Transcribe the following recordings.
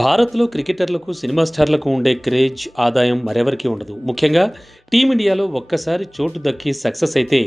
భారత్లో క్రికెటర్లకు సినిమా స్టార్లకు ఉండే క్రేజ్ ఆదాయం మరెవరికీ ఉండదు. ముఖ్యంగా టీమిండియాలో ఒక్కసారి చోటు దక్కి సక్సెస్ అయితే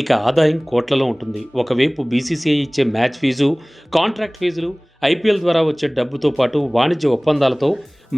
ఇక ఆదాయం కోట్లలో ఉంటుంది. ఒకవైపు బీసీసీఐ ఇచ్చే మ్యాచ్ ఫీజు కాంట్రాక్ట్ ఫీజులు ఐపీఎల్ ద్వారా వచ్చే డబ్బుతో పాటు వాణిజ్య ఒప్పందాలతో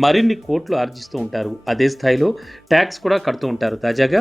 మరిన్ని కోట్లు ఆర్జిస్తూ ఉంటారు. అదే స్థాయిలో ట్యాక్స్ కూడా కడుతూ ఉంటారు. తాజాగా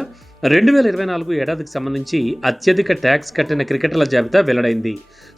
రెండు వేల ఇరవై నాలుగు ఏడాదికి సంబంధించి అత్యధిక ట్యాక్స్ కట్టిన క్రికెటర్ల జాబితా వెల్లడైంది.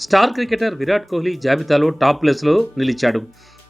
స్టార్ క్రికెటర్ విరాట్ కోహ్లీ జాబితాలో టాప్ ప్లేస్లో నిలిచాడు.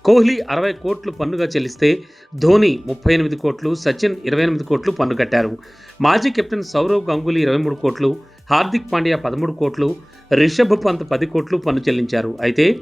కోహ్లీ అరవై కోట్లు పన్నుగా చెల్లిస్తే ధోని ముప్పై ఎనిమిది కోట్లు సచిన్ ఇరవై ఎనిమిది కోట్లు పన్ను కట్టారు. మాజీ కెప్టెన్ సౌరవ్ గంగూలీ ఇరవై మూడు కోట్లు హార్దిక్ పాండ్యా పదమూడు కోట్లు రిషబ్ పంత్ పది కోట్లు పన్ను చెల్లించారు. అయితే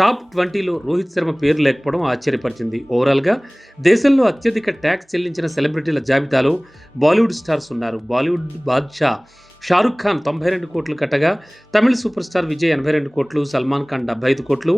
టాప్ ట్వంటీలో రోహిత్ శర్మ పేరు లేకపోవడం ఆశ్చర్యపరిచింది. ఓవరాల్గా దేశంలో అత్యధిక ట్యాక్స్ చెల్లించిన సెలబ్రిటీల జాబితాలో బాలీవుడ్ స్టార్స్ ఉన్నారు. బాలీవుడ్ బాద్షా షారుఖ్ ఖాన్ తొంభై రెండు కోట్లు కట్టగా తమిళ సూపర్ స్టార్ విజయ్ ఎనభై రెండు కోట్లు సల్మాన్ ఖాన్ డెబ్బై ఐదు కోట్లు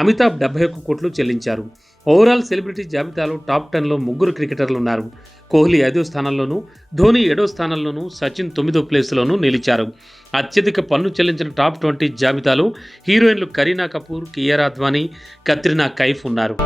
అమితాబ్ డెబ్బై ఒక్క కోట్లు చెల్లించారు. ఓవరాల్ సెలబ్రిటీ జాబితాలో టాప్ టెన్లో ముగ్గురు క్రికెటర్లు ఉన్నారు. కోహ్లీ ఐదో స్థానంలోనూ ధోని ఏడో స్థానంలోనూ సచిన్ తొమ్మిదో ప్లేస్లోనూ నిలిచారు. అత్యధిక పన్ను చెల్లించిన టాప్ ట్వంటీ జాబితాలో హీరోయిన్లు కరీనా కపూర్ కియారా అద్వానీ కత్రినా కైఫ్ ఉన్నారు.